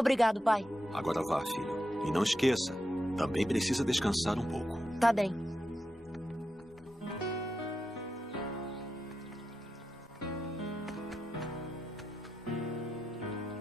Obrigado, pai. Agora vá, filho. E não esqueça, também precisa descansar um pouco. Tá bem.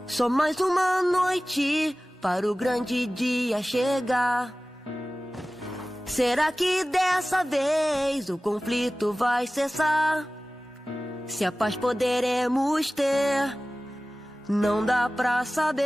Só mais uma noite para o grande dia chegar. Será que dessa vez o conflito vai cessar? Se a paz poderemos ter, não dá pra saber.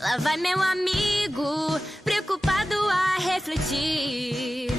Lá vai meu amigo, preocupado a refletir.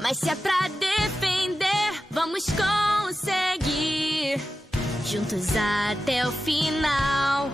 Mas se é pra defender, vamos conseguir. Juntos até o final,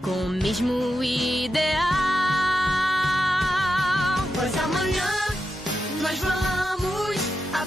com o mesmo ideal. Pois amanhã nós vamos a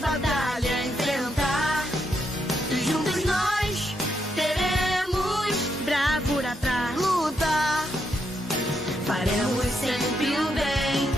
Faremos sempre o bem,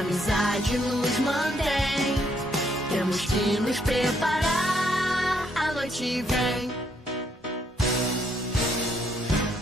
amizade nos mantém. Temos que nos preparar, a noite vem.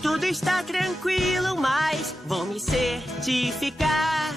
Tudo está tranquilo, mas vou me certificar.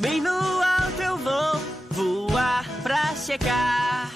Bem no alto eu vou voar pra chegar.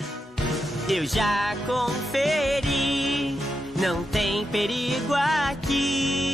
Eu já conferi, não tem perigo aqui.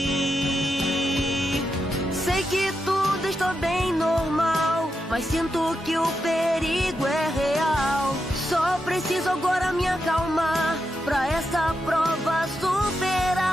Bem normal, mas sinto que o perigo é real. Só preciso agora me acalmar pra essa prova superar.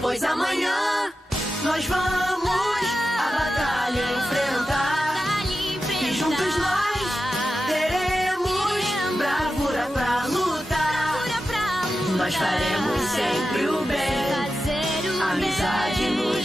Pois amanhã nós vamos a batalha enfrentar. E juntos nós teremos bravura pra lutar. Nós faremos sempre o bem. Amizade nos.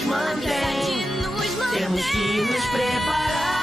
Temos que nos preparar.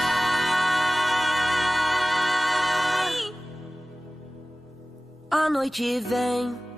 A noite vem.